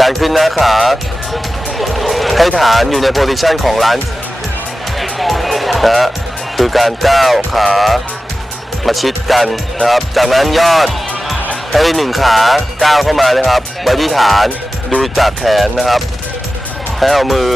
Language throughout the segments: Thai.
การขึ้นหน้าขา ให้ฐานอยู่ในโพซิชันของลันนะฮะคือการก้าวขามาชิดกันนะครับ จากนั้นยอดให้หนึ่งขาก้าวเข้ามานะครับไว้ที่ฐานดูจากแขนนะครับ ให้เอามือ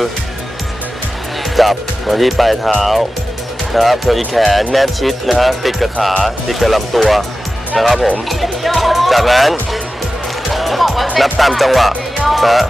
จับมาที่ปลายเท้านะครับส่วนอีกแขนแนบชิดนะฮะติดกับขาติดกับลำตัวนะครับผม จากนั้น นับตามจังหวะนะฮะ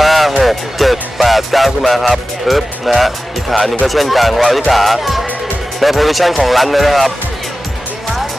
ห้าหกเจ็ดแปดเก้าขึ้นมาครับปึ๊บนะฮะอีกขาหนึ่งก็เช่นกันวางที่ขาในโพซิชันของรันเลยนะครับ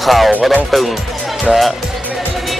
เข่าก็ต้องตึงนะฮะ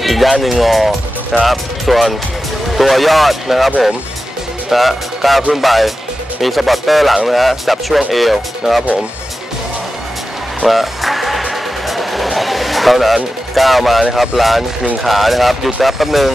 อีกด้านหนึ่งงอนะครับ ส่วนตัวยอดนะครับผมนะฮะก้าวขึ้นไปมีสปอตเตอร์หลังนะฮะจับช่วงเอวนะครับผมนะฮะ เท่านั้นก้าวมานะครับล้านหนึ่งขานะครับหยุดนับแป๊บนึง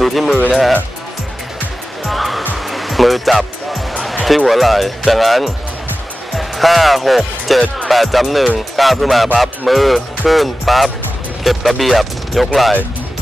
ดูที่มือนะฮะมือจับที่หัวไหล่จากนั้น5 6 7 8จำหนึ่งก้าวขึ้นมาพับมือขึ้นปั๊บเก็บระเบียบยกไหล่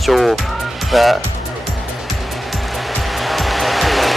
ชูนะฮะ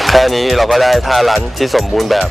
แค่นี้เราก็ได้ท่าลันที่สมบูรณ์แบบ